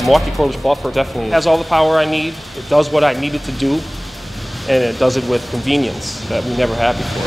The Milwaukee cordless buffer definitely has all the power I need. It does what I need it to do, and it does it with convenience that we never had before.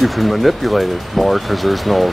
You can manipulate it more because there's no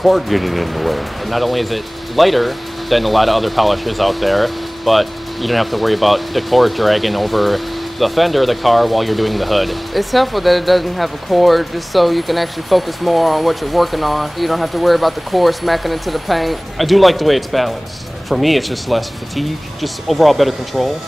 cord getting in the way. And not only is it lighter than a lot of other polishes out there, but you don't have to worry about the cord dragging over the fender of the car while you're doing the hood. It's helpful that it doesn't have a cord just so you can actually focus more on what you're working on. You don't have to worry about the cord smacking into the paint. I do like the way it's balanced. For me, it's just less fatigue, just overall better control.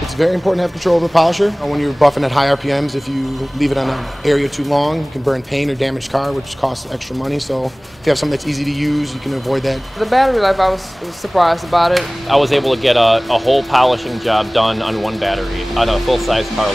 It's very important to have control of the polisher. Uh, When you're buffing at high RPMs, if you leave it on an area too long, you can burn paint or damage car, which costs extra money. So if you have something that's easy to use, you can avoid that. The battery life, I was, was surprised about it. I was able to get a, a whole polishing job done on one battery on a full-size car.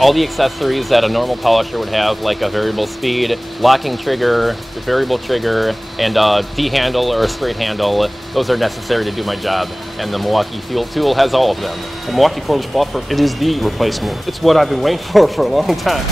All the accessories that a normal polisher would have, like a variable speed, locking trigger, variable trigger, and a D-handle or a straight handle, those are necessary to do my job. And the Milwaukee Fuel Tool has all of them. The Milwaukee cordless buffer, it is the replacement. It's what I've been waiting for for a long time.